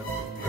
Hasta luego.